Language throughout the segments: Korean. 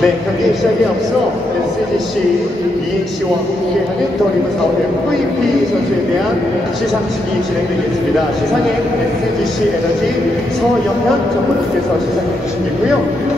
네, 경기 시작에 앞서 SGC 이행시와 함께하는 더리브 사원 MVP 선수에 대한 시상식이 진행되겠습니다. 시상에 SGC 에너지 서영현 전문님께서 시상해 주시겠고요.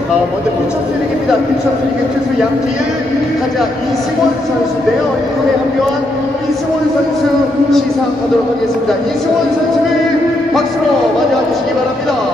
어, 먼저 피처스리그입니다. 피처스리그 투수 양지일, 타자 이승원 선수인데요. 이번에 합류한 이승원 선수 시상하도록 하겠습니다. 이승원 선수를 박수로 맞이해 주시기 바랍니다.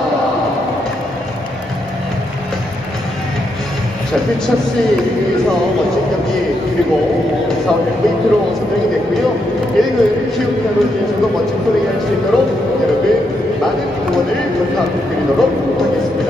자, 퓨처스에서 멋진 경기 그리고 사원 MVP로 선정이 됐고요. 1군 키움 페로즈에서도 멋진 플레이 할 수 있도록 여러분 많은 응원을 부탁드리도록 하겠습니다.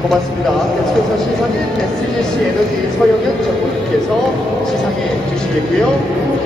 고맙습니다. 계속해서 시상은 SGC 에너지 서영현 전문님께서 시상해 주시겠고요.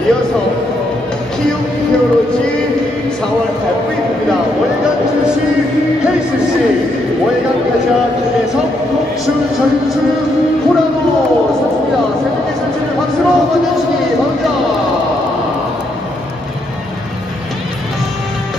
이어서 키움 히어로즈 4월 FA입니다.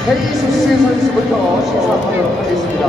헤이수스 선수부터 시상하도록 하겠습니다.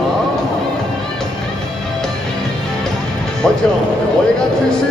먼저 월간 투수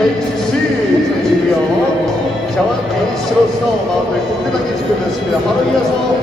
헤이수스 선수고요. 좌완 에이스로서 마음을 든든하게 지켜줬습니다. 바로 이어서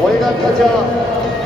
월간 타자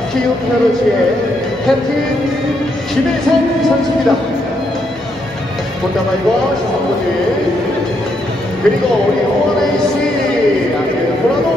키움 히어로즈의 캡틴 김혜성 선수입니다. 꽃다발과 시상보드 그리고 우리 오네이시 호라노 선수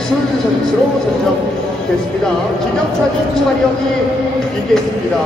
순 선수로 선정됐습니다. 기념사진 촬영이 있겠습니다.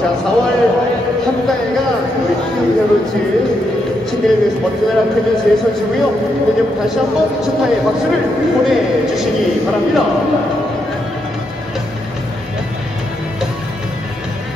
자, 4월 한 달간 우리 키움 페로지 친구를 위해서 멋진 한 해준 세 선수고요. 이제 다시 한번 축하의 박수를 보내주시기 바랍니다.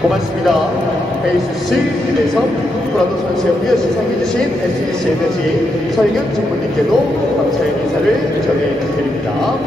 고맙습니다. 베이스 C 김혜성 브라더 선수였고요. 시상해주신 SBC 에너지 서희경 전문님께도 감사의 인사를 전해드립니다.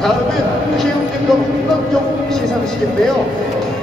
다음은 키움님과 홈런존 시상식인데요.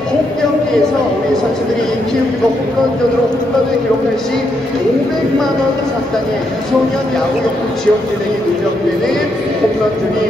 홈 경기에서 우리 선수들이 키움과 홈런존으로 홈런을 기록할 시 500만 원 상당의 유소년 야구용품 지원 진행이 누적되는 홈런존이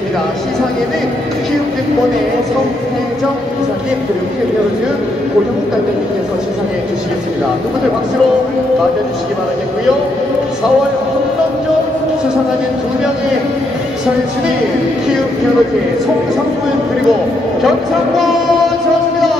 되겠습니다. 시상에는 키움증권의 성혜정 이사님 그리고 키움히어로즈 고형욱 단장님께서 시상해 주시겠습니다. 두 분들 박수로 맞아주시기 바라겠고요. 4월 홈런존 수상하는 두 명의 선수는 키움히어로즈의 송성문 그리고 변상권 선수입니다.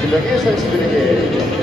두 명의 선수들에게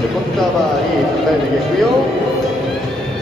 꽃다발이 전달되겠고요.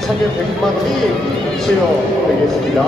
상금 100만 원이 수여되겠습니다.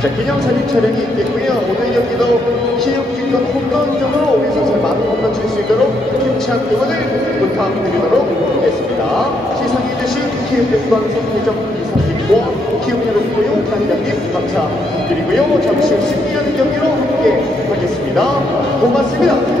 자, 기념 사진 촬영이 있겠고요. 오늘 경기도 키움기권 홈런전으로 우리 선수를 많은 홈런 칠 수 있도록 힘찬 응원을 부탁드리도록 하겠습니다. 시상해주신 키움기권 손혜정 이사님과 키움야구 고용 단장님 감사드리고요. 잠시 후 승리하는 경기로 함께 하겠습니다. 고맙습니다.